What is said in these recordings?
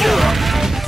Yeah!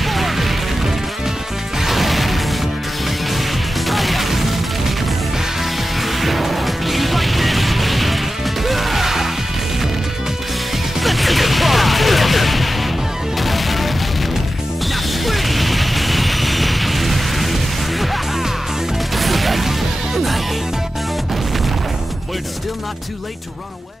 It's still not too late to run away.